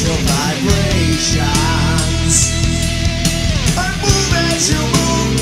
your vibrations. I move as you move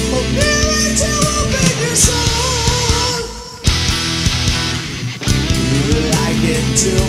to open your soul.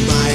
My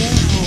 down.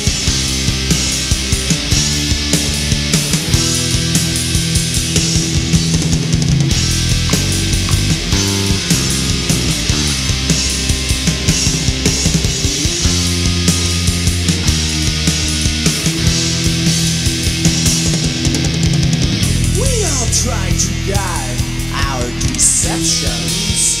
guide our deceptions.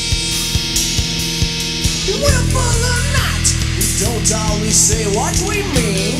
Willful or not, we don't always say what we mean.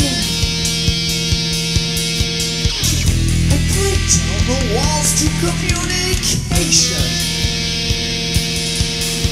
I break down the walls to communication.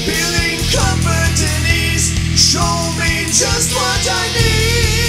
Feeling comfort and ease, show me just what I need.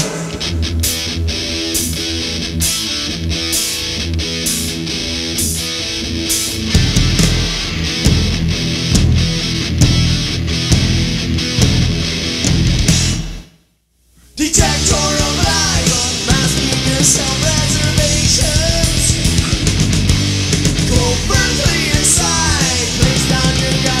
you got